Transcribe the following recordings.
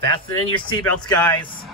Fasten in your seatbelts, guys.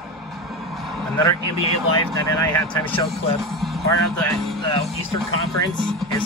Another NBA Live 99 halftime show clip. Part of the, the Eastern Conference is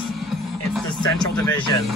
it's the Central Division.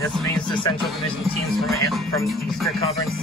This means the Central Division teams from from Eastern Conference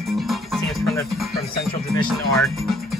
teams from the from Central Division are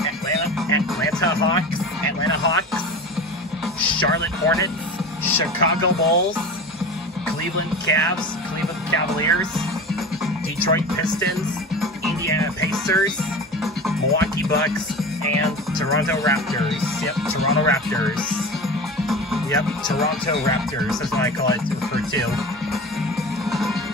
Atlanta Atlanta Hawks, Atlanta Hawks, Charlotte Hornets, Chicago Bulls, Cleveland Cavs, Cleveland Cavaliers, Detroit Pistons, Milwaukee Bucks, and Toronto Raptors. Yep, Toronto Raptors. Yep, Toronto Raptors. That's what I call it referred to.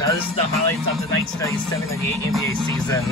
Now this is the highlights of the 1997-98 NBA season.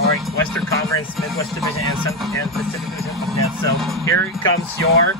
Alright, Western Conference, Midwest Division, and, Pacific Division Net. So here comes your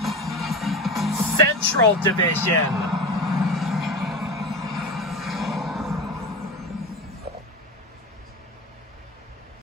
Central Division.